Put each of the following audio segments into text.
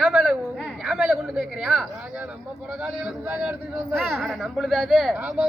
என் மேல என் மேல கொண்டு வந்து வைக்கிறியா? நம்ம புறகாலிகளுக்கு நம்மளுது அது.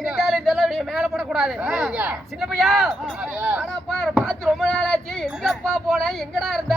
இருந்தாலும் இதெல்லாம் இப்படி மேல போடக்கூடாது. சின்ன பையா. ஆனா பாரு பார்த்து ரொம்ப நாள் ஆச்சு எங்கப்பா போன? எங்கடா இருந்த?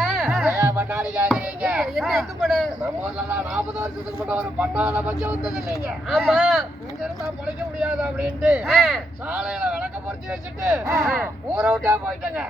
என்ன எங்க போன? நம்ம நாற்பது வருஷத்துக்கு முன்ன ஒரு பண்ணாத பட்சம் வந்தது இல்லைங்க. ஆமா. இங்க இருந்தா பிழைக்க முடியாது அப்படின்ட்டு சாலையில விளக்க பொருத்தி வச்சுட்டு. ஊரை விட்டா போயிட்டேங்க.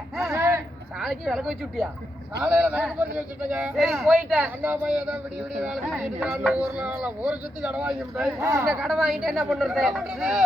நாளைக்கு விளக்கு வச்சு விட்டியா? சாலையில விளக்க பொருத்தி வச்சுட்டேங்க. சரி போயிட்டேன். அண்ணா பையன் ஏதோ விடிய விடிய வேலை இருக்கான்னு ஊர்ல ஊரை சுத்தி கடை வாங்கி விட்டேன் இந்த கடை வாங்கிட்டு என்ன?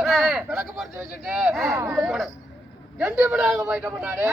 ஆ, விளக்கு பொருத்தி வச்சுட்டு எங்க போன கெண்டி மடாங்க போயிட்ட முன்னாடி.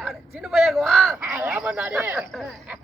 அட, சின்ன வா. ஏன் பண்ணாடி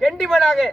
கெண்டி மடாகு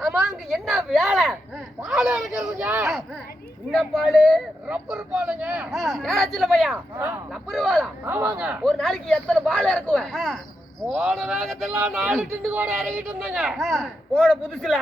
ஆமா அங்க என்ன வேலை? பால் இறக்குறதுங்க என்ன பாலு ரப்பர் பாலுங்க. ஏடா சின்ன பையா நப்புரு வாழா ஆமாங்க. ஒரு நாளைக்கு எத்தனை பால் இறக்குவேன் போன வேகத்தெல்லாம் நாலு டிண்டு கூட இறங்கிட்டு இருந்தாங்க. போன புதுசுல.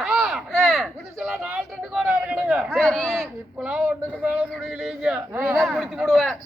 புதுசுல நாலு டிண்டு கூட இறங்கணுங்க சரி. இப்பெல்லாம் ஒண்ணுக்கு மேல முடியலீங்க. நீதான் குடிச்சு போடுவேன்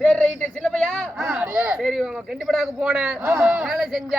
சரி ரைட்டு. சின்ன பையா? அடியே. சரி உங்க கெண்டிப்படாக்கு போனேன். வேலை செஞ்ச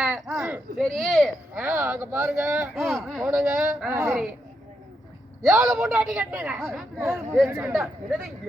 சரி. அங்க பாருங்க. போனங்க. சரி. ஏழு பொண்டாட்டி கட்டினங்க.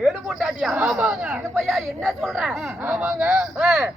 ஏழு போட்டாட்டியா ஆமாங்க. பையா என்ன சொல்ற? ஆமாங்க.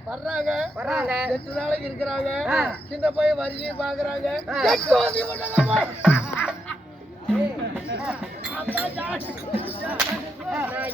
வர்றாங்க. வர்றாங்க. எட்டு நாளைக்கு இருக்கிறாங்க. சின்ன பையன் வரிசையை பாக்குறாங்க.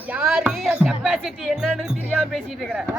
யாரு கெப்பாசிட்டி என்னன்னு தெரியாம பேசிட்டு இருக்கிறேன்.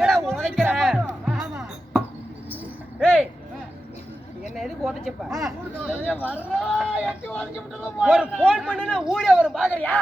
ஏடா உதைக்கிற? ஏய் என்ன எதுக்கு உதைச்சப்ப ஒரு போன் பண்ணுனா ஊரே வரும் பாக்குறியா?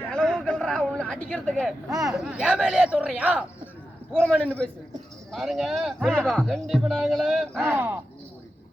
செலவுகள்ரா உன்னை அடிக்கிறதுக்கு. என் மேலேயே சொல்றியா தூரமா நின்னு பேசு. பாருங்க. ரெண்டு பண்ணாங்களே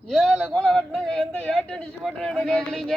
ஏழு கொலை வெட்டினாங்க. எந்த ஏட்டு அடிச்சு போட்டு என்ன கேக்குறீங்க?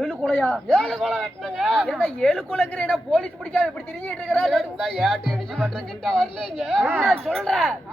ஏழு கொலையா? ஏழு கொலை வெட்டினாங்க. என்ன ஏழு கொலைங்கிற என்ன போலீஸ் பிடிக்காம இப்படி திரிஞ்சிட்டு இருக்கிறா? எந்த ஏட்டு அடிச்சு போட்டு கிட்ட வரலீங்க? என்ன சொல்ற?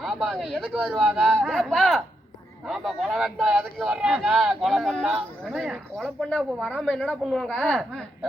ஆமாங்க. எதுக்கு வருவாங்க? ஏப்பா? ஆமா கொலை வெட்டினா எதுக்கு வர்றாங்க? கொலை பண்ணா? கொலை பண்ணா அப்ப வராம என்னடா பண்ணுவாங்க?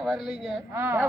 வரலீங்க?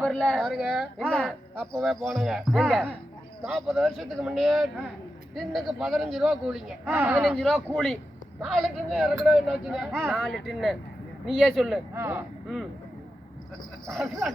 வரல? பாருங்க. என்ன? அப்பவே போனங்க. எங்க? நாற்பது வருஷத்துக்கு முன்னே டின்னுக்கு பதினஞ்சு ரூபா கூலிங்க. பதினஞ்சு ரூபா கூலி. நாலு டின்னு இறக்கணும் என்னாச்சுங்க நாலு டின்னு நீயே சொல்லு. ம்.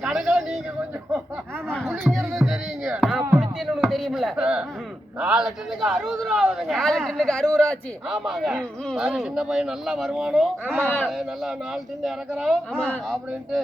கணக்கெல்லாம் நீங்க கொஞ்சம் புளிங்கிறது தெரியுங்க. நான் புடித்தேன்னு உனக்கு தெரியுமில்ல. நாலு டின்னுக்கு அறுபது ரூபா ஆகுதுங்க. நாலு டின்னுக்கு அறுபது ரூபா ஆச்சு. ஆமாங்க. சின்ன பையன் நல்லா வருமானம் ஆமா. நல்லா நாலு டின்னு இறக்குறான். அப்படின்ட்டு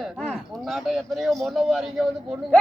உன்னாட்ட எத்தனையோ மொல்ல வாரிங்க வந்து பொண்ணு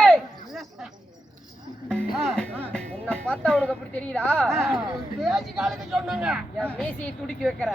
உன்னை பார்த்தா உனக்கு அப்படி தெரியுதா? பேச்சு காலுக்கு சொன்னாங்க. என் மீசியை துடிக்க வைக்கிற.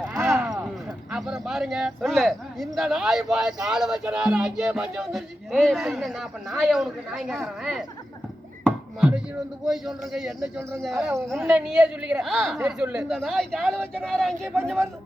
அப்புறம் பாருங்க சொல்லு. இந்த நாய் போய் காலை வச்ச நேரம் அங்கேயே பஞ்சம் வந்துருச்சு. நான் அப்ப நாயா உனக்கு நாய் கேக்குறேன் மனுஷன் வந்து போய் சொல்றேங்க என்ன சொல்றேங்க? உன்னை நீயே சொல்லிக்கிற. சரி சொல்லு. இந்த நாய் காலை வச்ச நேரம் அங்கேயே பஞ்சம் வருது.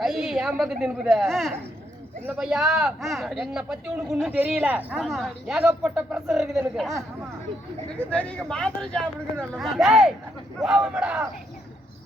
கை ஏன் பக்கம் திரும்புத என்ன பையா? என்ன பத்தி உனக்கு ஒண்ணும் தெரியல. ஏகப்பட்ட பிரச்சனை இருக்குது எனக்கு. எனக்கு தெரியுங்க மாத்திரை சாப்பிடுங்க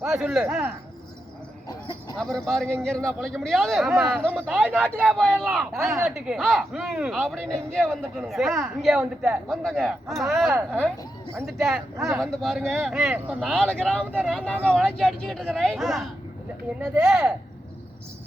வா சொல்லு. அப்புறம் பாருங்க இங்க இருந்தா பிழைக்க முடியாது. நம்ம தாய் நாட்டுக்கே போயிடலாம். தாய்நாட்டுக்கு. அப்படின்னு இங்கே வந்துட்டனுங்க இங்கே வந்துட்ட வந்தங்க. ஆமா ஆ? வந்துட்ட இங்க வந்து பாருங்க. இப்ப நாலு கிராமத்தை நான் தாங்க உழைச்சி அடிச்சுக்கிட்டு இருக்கிறேன். என்னது?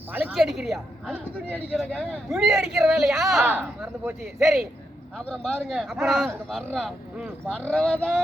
வளைச்சி அடிக்கிறியா? துணி அடிக்கிறேங்க. துணி அடிக்கிற வேலையா? மறந்து போச்சு. சரி. அப்புறம் பாருங்க. அப்புறம்? வர்றா. வர்றவதான்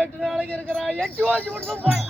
எட்டு நாளைக்கு இருக்கிறா. எட்டு வாசி மட்டும் போய்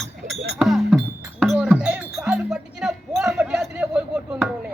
ஒரு டைம் கால் பட்டுச்சுன்னா போன மட்டியாத்திலே போய் போட்டு வந்துருவோம்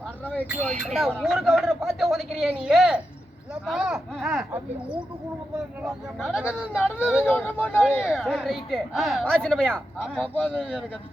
வர்றவன் எட்டு வாசி ஏண்டா, ஊரு கவுண்டரை பார்த்தே உதைக்கிறியா நீ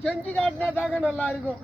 செஞ்சு காட்டினா தாங்க நல்லா இருக்கும்.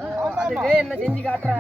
என்ன செஞ்சு காட்டுற?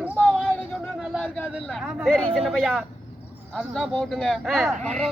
சும்மா வாயில சொன்னா நல்லா இருக்காது இல்ல சரி சின்ன பையா. அதுதான் போட்டுங்க.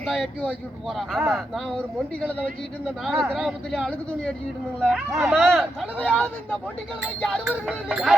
தான் எட்டி வச்சுட்டு போறான். நான் ஒரு மொண்டி கலத்தை வச்சுக்கிட்டு இந்த நாலு கிராமத்துல அழுக்கு துணி அடிச்சுக்கிட்டு இருந்தேங்களே கழுதையாவது பொண்டிக்கழுதைக்கு அறுவர்கள் இல்லையா?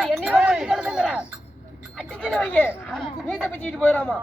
யாரு அடிச்சுன்னு வைங்க நீ தப்பிச்சுட்டு போயிடாமா.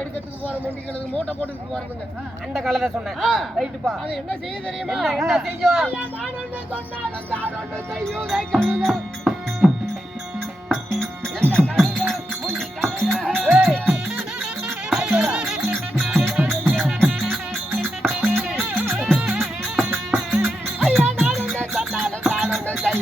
எடுக்கிறதுக்கு போற மூட்டை போறதுங்க. அந்த கலதை சொன்னேன். ரைட்டுப்பா அது என்ன செய்ய தெரியுமா? என்ன செய்யும். சொன்னாலும் தான்.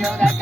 என்ன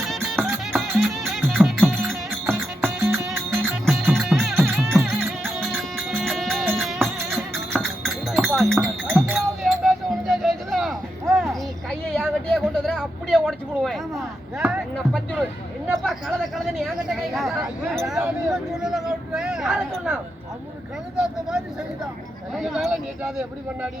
எப்படி பண்ணாடி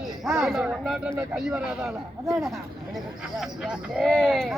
ஒன்னாட்ட கை வராதால ஏய்,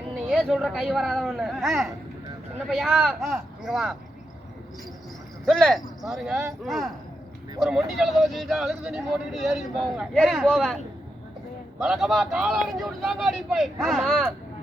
என்னையே சொல்ற கை வராதவன்னு என்ன பையா இங்க வா சொல்லு பாருங்க. ஒரு மொண்டி கழுத வச்சுக்கிட்டா அழுக்கு தண்ணி போட்டுக்கிட்டு ஏறி போவாங்க ஏறி போவேன் வழக்கமா கால அடிஞ்சு விட்டு தாங்க அடிப்பேன்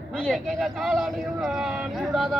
ஆமா நீ எங்க கால அணிஞ்சு அணிஞ்சு விடாத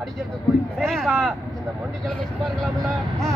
அடிக்கிறதுக்கு போயிட்டு. சரிப்பா. இந்த மொண்டி கழுத சும்மா இருக்கலாம்ல?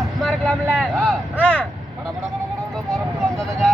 சும்மா இருக்கலாம்ல? ஆ, ஆ, பட பட பட படன்னு புறப்பட்டு வந்ததுங்க.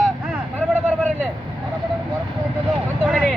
பரபர பரபரன்னு பட படன்னு புறப்பட்டு வந்ததும் வந்த உடனே.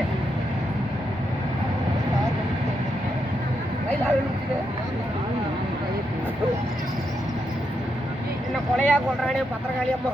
என்ன கொலையா கொள்றானே பத்திரகாளி அம்மா.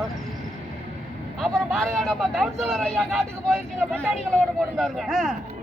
அப்புறம் பாருங்க நம்ம கவுன்சிலர் ஐயா காட்டுக்கு போயிருக்கீங்க பட்டாணிகளோட போட்டுருந்தாருங்க.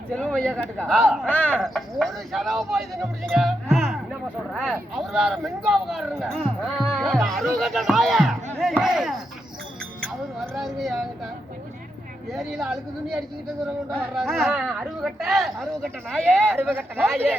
செல்வம் ஐயா காட்டுக்கா? ஆ. ஆ, ஒரு செலவு போய் திங்க பிடிச்சிங்க என்னப்பா சொல்ற? அவர் வேற மின்காவுக்காரருங்க. நாய. அவர் வர்றாருங்க என்கிட்ட. ஏரியில அழுக்கு துணி அடிச்சுக்கிட்டு இருக்கிறவங்க வர்றாங்க ஆ, அருவு கட்ட அருவு கட்ட நாயே. அருவு கட்ட நாயே.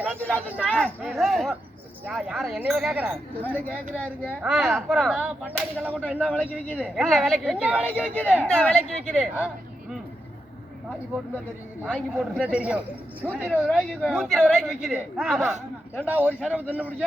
யார என்னைய கேக்குற? என்ன கேக்குறாருங்க. அப்புறம்? பட்டாணி கள்ளக்கொட்டை என்ன விலைக்கு விக்குது? என்ன விலைக்கு விக்குது? விலைக்கு விக்குது? என்ன விலைக்கு விக்குது. வாங்கி போட்டுதான் தெரியுது வாங்கி போட்டுருந்தா தெரியும். நூத்தி இருபது ரூபாய்க்கு நூத்தி இருபது ரூபாய்க்கு விக்குது. ஆமா. ஏண்டா ஒரு செலவு தின்னு பிடிச்ச?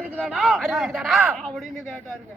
இருக்குதாடா? இருக்குதாடா? அப்படின்னு கேட்டாருங்க.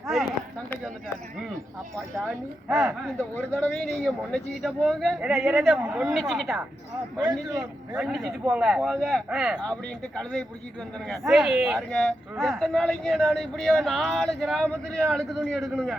சண்டைக்கு வந்துட்டாரு. அப்பா சாமி இந்த ஒரு தடவையும் நீங்க முன்னச்சிக்கிட்ட போங்க. மன்னிச்சுக்கிட்டா? மன்னிச்சுட்டு போங்க. போங்க. அப்படின்ட்டு கழுதையை பிடிச்சிட்டு வந்துருங்க. பாருங்க. எத்தனை நாளைக்கு நான் இப்படியே நாலு கிராமத்துலயும் அழுக்கு துணி எடுக்கணுங்க.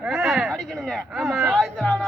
அடிக்கணுங்க. ஆமா. சாயந்தரம்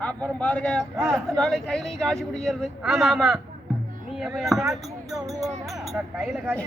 அப்புறம் பாருங்க எத்தனை நாளைக்கு கையிலையும் காசு குடிக்கிறது. ஆமா ஆமா. நீ கையில காசு?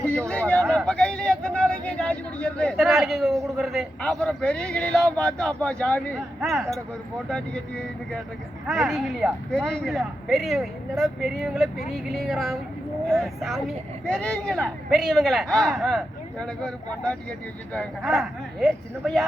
நம்ம கையில எத்தனை நாளைக்கு காசு குடிக்கிறது? எத்தனை நாளைக்கு கொடுக்கறது? அப்புறம் பெரிய கிளிலாம் பார்த்து அப்பா சாமி எனக்கு ஒரு பொட்டாட்டி பெரிய கிளியா? பெரிய கிளி. பெரிய என்னடா பெரியவங்கள பெரிய கிளிங்கிறான் ஐயோ, சாமி. பெரியவங்கள. ஆ. எனக்கு ஒரு பொண்டாட்டி கட்டி வச்சுட்டாங்க. ஏ சின்ன பையா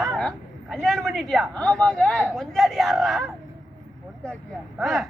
கல்யாணம் பண்ணிட்டியா? ஆமாங்க. கொஞ்சாதி யாரா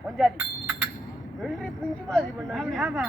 கொஞ்சாதி வெள்ளி பிஞ்சு மாதிரி பண்ணாங்க.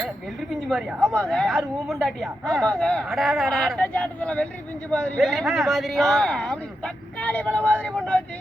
ஏ, வெள்ளரி பிஞ்சு மாதிரியா? ஆமாங்க. யாரு ஊமண்டாட்டியா ஆமாங்க. அடா, அடா, அடா, அடா. ஆட்டச்சாட்டத்துல வெள்ளி பிஞ்சு மாதிரி வெள்ளரி பிஞ்சு மாதிரியும். அப்படி தக்காளி பழம் மாதிரி பொண்டாட்டி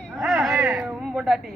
உம் பொண்டாட்டி.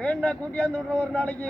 வேண்டா கூட்டியாந்து விடுற ஒரு நாளைக்கு.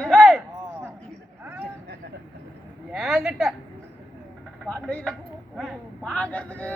பண்ணை இதுக்கு பாக்குறதுக்கு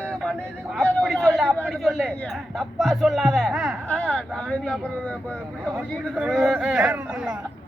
அப்படி சொல்லு அப்படி சொல்லு. தப்பா சொல்லாத.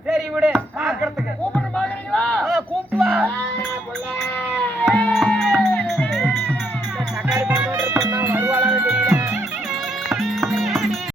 சரி விடு. பாக்குறதுக்கு. கூப்பிட்டு பாக்குறீங்களா? ஆ, கூப்பிட்டு வா.